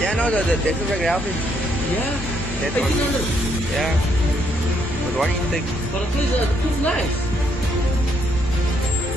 Yeah, no, the, the this is the outfit. Yeah. That 1800. Yeah. But why do you think? But it is, uh, it is nice.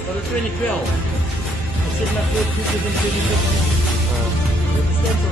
But the 2012. I said my first 2015. Uh,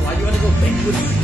Why do you want to go backwards?